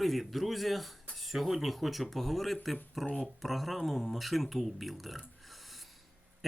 Привіт, друзі! Сьогодні хочу поговорити про програму Machine Tool Builder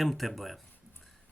МТБ.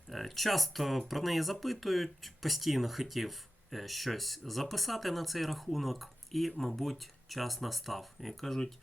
Е, Часто про неї запитують, постійно хотів е, щось записати на цей рахунок, і, мабуть, час настав. І кажуть,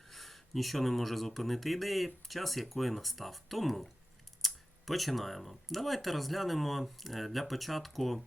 нічого не може зупинити ідеї, час якої настав. Тому починаємо. Давайте розглянемо е, для початку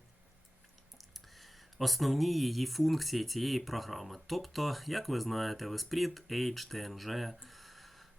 основні її функції цієї програми. Тобто, як ви знаєте, в Esprit, H, TNG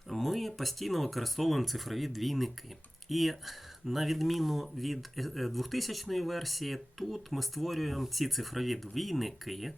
ми постійно використовуємо цифрові двійники. І на відміну від 2000 версії, тут ми створюємо ці цифрові двійники,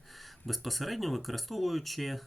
безпосередньо використовуючи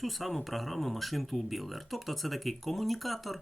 цю саму програму Machine Tool Builder. Тобто це такий комунікатор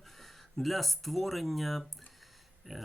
для створення е,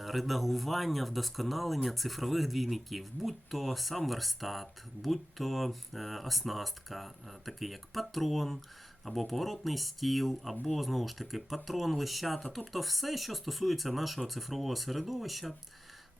редагування, вдосконалення цифрових двійників, будь то сам верстат, будь то е, оснастка, е, такий як патрон, або поворотний стіл, або знову ж таки патрон, лищата, тобто все, що стосується нашого цифрового середовища,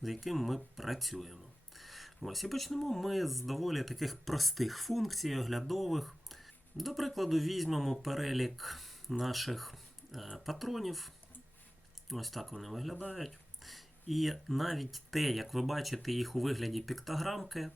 з яким ми працюємо. Ось і почнемо ми з доволі таких простих функцій, оглядових. До прикладу, візьмемо перелік наших е, патронів. Ось так вони виглядають. І навіть те, як ви бачите їх у вигляді піктограмки,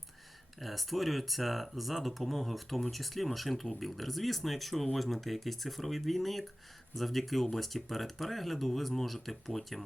е, створюється за допомогою в тому числі Machine Tool Builder. Звісно, якщо ви візьмете якийсь цифровий двійник, завдяки області передперегляду, ви зможете потім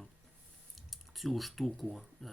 цю штуку е,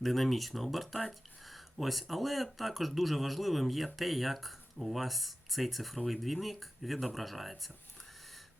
динамічно обертати. Ось, але також дуже важливим є те, як у вас цей цифровий двійник відображається.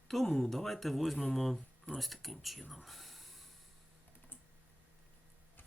Тому давайте візьмемо ось таким чином.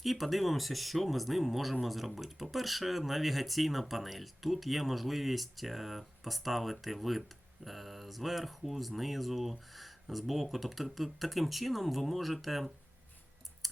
І подивимося, що ми з ним можемо зробити. По-перше, навігаційна панель. Тут є можливість е, поставити вид е, зверху, знизу, збоку. Тобто, таким чином ви можете,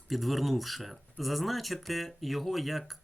підвернувши, зазначити його як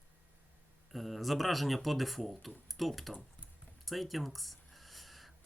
е, зображення по дефолту. Тобто, Settings,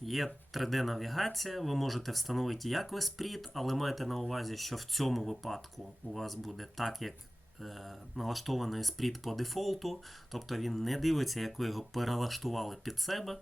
Є 3D-навігація, ви можете встановити як ви спріт, але майте на увазі, що в цьому випадку у вас буде так, як налаштований спріт по дефолту, тобто він не дивиться, як ви його перелаштували під себе.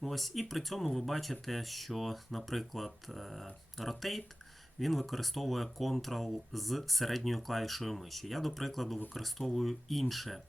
Ось, І при цьому ви бачите, що, наприклад, е, Rotate він використовує Ctrl з середньою клавішою миші. Я, до прикладу, використовую інше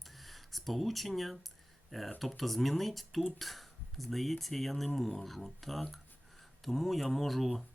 сполучення. Е, Тобто змінити тут, здається, я не можу. Так? Тому я можу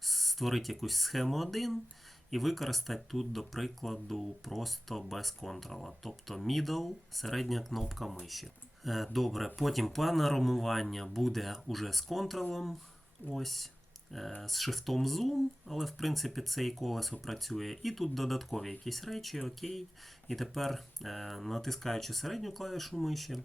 створити якусь схему 1 і використати тут, до прикладу, просто без контрола. Тобто middle, середня кнопка миші. Е, Добре, потім панорамування буде уже з контролом. Ось. е, З шифтом Zoom, але в принципі це і колесо працює. І тут додаткові якісь речі, окей. І тепер, е, натискаючи середню клавішу миші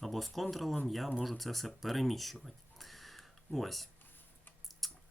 або з контролем, я можу це все переміщувати. Ось.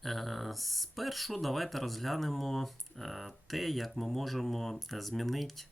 Е, Спершу давайте розглянемо е, те, як ми можемо змінити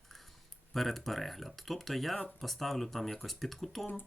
передперегляд. Тобто я поставлю там якось під кутом,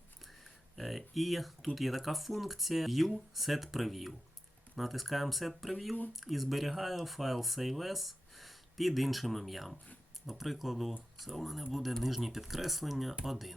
е, і тут є така функція View Set Preview. Натискаємо Set Preview і зберігаю файл Save As під іншим ім'ям. До прикладу, це у мене буде нижнє підкреслення 1.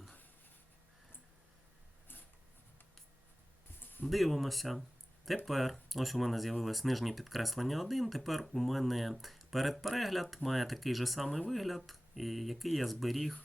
Дивимося. Тепер, ось у мене з'явилось нижнє підкреслення 1. Тепер у мене передперегляд має такий же самий вигляд, який я зберіг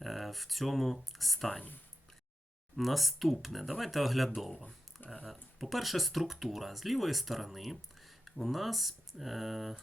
е, в цьому стані. Наступне, давайте оглядово. Е, По-перше, структура. З лівої сторони у нас е,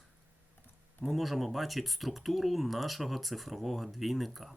ми можемо бачити структуру нашого цифрового двійника.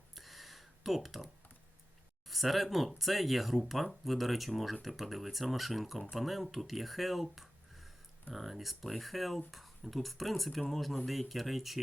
Тобто, Всеред, ну, це є група. Ви, до речі, можете подивитися машин компонент. Тут є help, display help. І тут, в принципі, можна деякі речі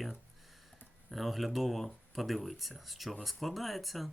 е, оглядово подивитися, з чого складається.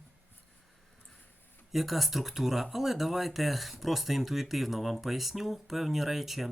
Яка структура, але давайте просто інтуїтивно вам поясню певні речі.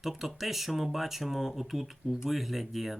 Тобто те, що ми бачимо отут у вигляді е,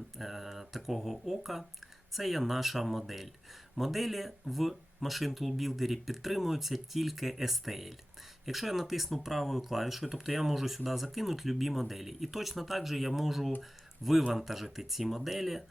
такого ока, це є наша модель. Моделі в Machine Tool підтримуються тільки STL. Якщо я натисну правою клавішою, тобто я можу сюди закинути любі моделі. І точно так же я можу вивантажити ці моделі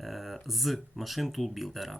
е, з Machine Tool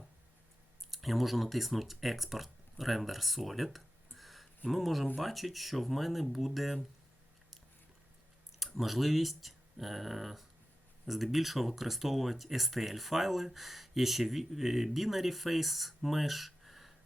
Я можу натиснути Export Render Solid. І ми можемо бачити, що в мене буде можливість е, здебільшого використовувати STL-файли. Є ще е, Binary Face Mesh,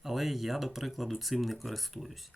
але я, до прикладу, цим не користуюсь.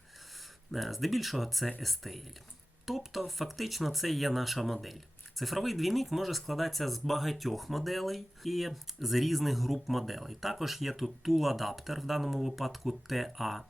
Е, Здебільшого це STL. Тобто, фактично, це є наша модель. Цифровий двійник може складатися з багатьох моделей і з різних груп моделей. Також є тут tool адаптер, в даному випадку TA.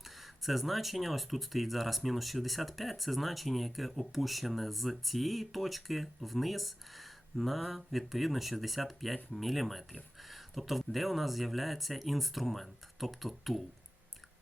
Це значення, ось тут стоїть зараз мінус 65, це значення, яке опущене з цієї точки вниз на відповідно 65 мм. Тобто, де у нас з'являється інструмент, тобто tool,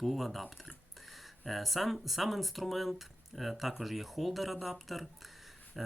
tool адаптер. Сам, сам інструмент е, також є холдер адаптер.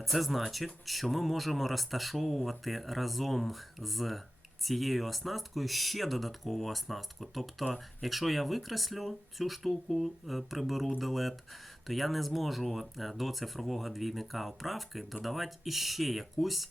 Це значить, що ми можемо розташовувати разом з цією оснасткою ще додаткову оснастку. Тобто, якщо я викреслю цю штуку, е, приберу delete, то я не зможу е, до цифрового двійника оправки додавати іще якусь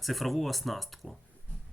цифрову оснастку.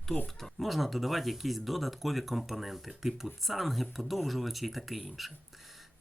Тобто можна додавати якісь додаткові компоненти, типу цанги, подовжувачі і таке інше.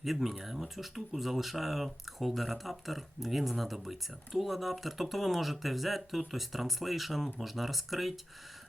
Відміняємо цю штуку, залишаю холдер адаптер, він знадобиться. Tool адаптер, тобто ви можете взяти тут ось translation, можна розкрити,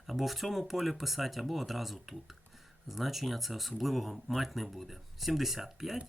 або в цьому полі писати, або одразу тут. Значення це особливого мать не буде. 75.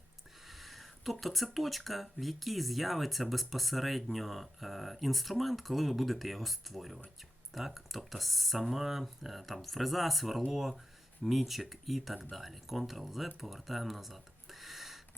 Тобто це точка, в якій з'явиться безпосередньо е, інструмент, коли ви будете його створювати. Так? Тобто сама е, там, фреза, сверло, мічик і так далі. Ctrl-Z, повертаємо назад.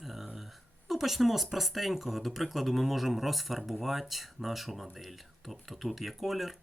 Е, Ну, почнемо з простенького. До прикладу, ми можемо розфарбувати нашу модель. Тобто тут є колір.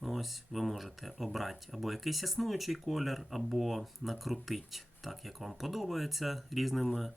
Ось, ви можете обрати або якийсь існуючий колір, або накрутити так, як вам подобається, різними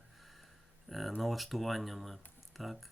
е, налаштуваннями. Так.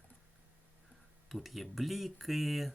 Тут є бліки,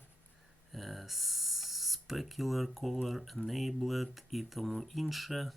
specular color enabled і тому інше.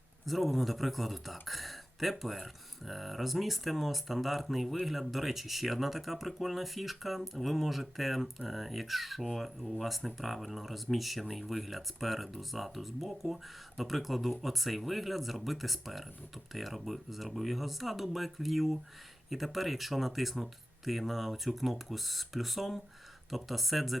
Зробимо, до прикладу, так. Тепер е, розмістимо стандартний вигляд. До речі, ще одна така прикольна фішка. Ви можете, е, якщо у вас неправильно розміщений вигляд спереду, ззаду, збоку, до прикладу, оцей вигляд зробити спереду. Тобто я робив, зробив його ззаду, back view. І тепер, якщо натиснути на цю кнопку з плюсом, тобто Set the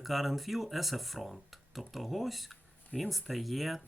current view as a front. Тобто ось він стає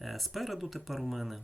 е, спереду тепер у мене.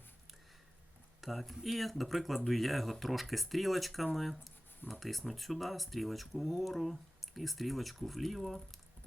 Так, і, до прикладу, я його трошки стрілочками натисну сюди, стрілочку вгору і стрілочку вліво.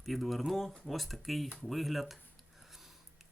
Підверну ось такий вигляд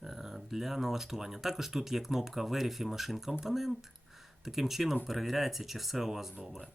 е, для налаштування. Також тут є кнопка Verify Machine Component. Таким чином перевіряється, чи все у вас добре.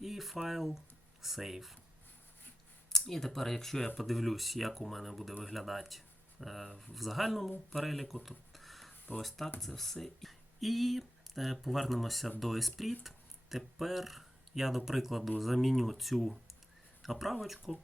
І файл Save. І тепер, якщо я подивлюсь, як у мене буде виглядати е, в загальному переліку, то, то ось так це все. І Е, Повернемося до Esprit. Тепер я, до прикладу, заміню цю оправочку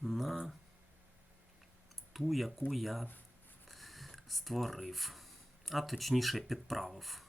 на ту, яку я створив, а точніше підправив.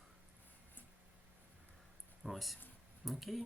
Ось. Окей.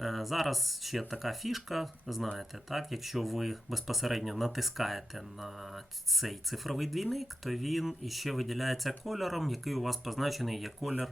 Е, Зараз ще така фішка, знаєте, так, якщо ви безпосередньо натискаєте на цей цифровий двійник, то він іще виділяється кольором, який у вас позначений є колір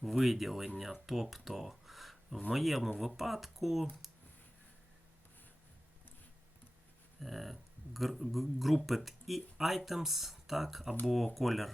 виділення. Тобто, в моєму випадку е, grouped і items, так, або колір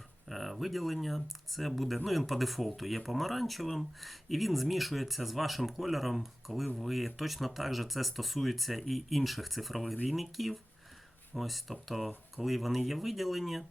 виділення. Це буде, ну він по дефолту є помаранчевим, і він змішується з вашим кольором, коли ви точно так же це стосується і інших цифрових двійників. Ось, тобто, коли вони є виділені,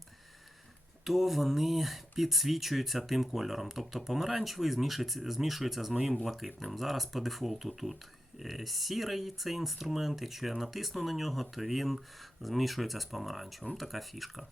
то вони підсвічуються тим кольором. Тобто помаранчевий змішується, змішується з моїм блакитним. Зараз по дефолту тут е, сірий цей інструмент. Якщо я натисну на нього, то він змішується з помаранчевим. Така фішка.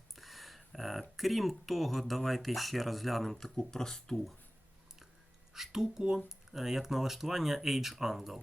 Е, Крім того, давайте ще розглянемо таку просту штуку, е, як налаштування Age Angle.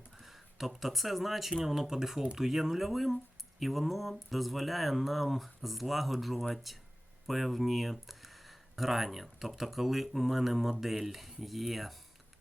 Тобто це значення, воно по дефолту є нульовим, і воно дозволяє нам злагоджувати певні грані. Тобто, коли у мене модель є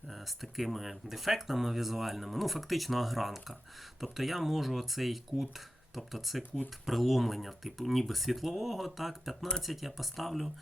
е, з такими дефектами візуальними, ну фактично огранка. Тобто я можу цей кут, тобто це кут приломлення, типу ніби світлового, так, 15 я поставлю,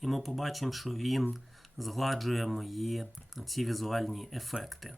і ми побачимо, що він згладжує мої ці візуальні ефекти.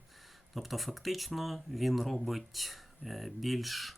Тобто, фактично, він робить е, більш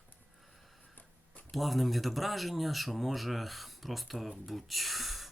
плавним відображення, що може просто бути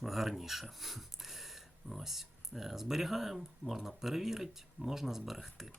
гарніше. Ось. Е, Зберігаємо, можна перевірити, можна зберегти.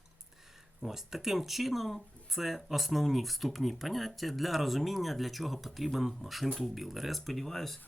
Ось таким чином це основні вступні поняття для розуміння, для чого потрібен машин Tool. Я сподіваюся,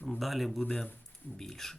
далі буде більше.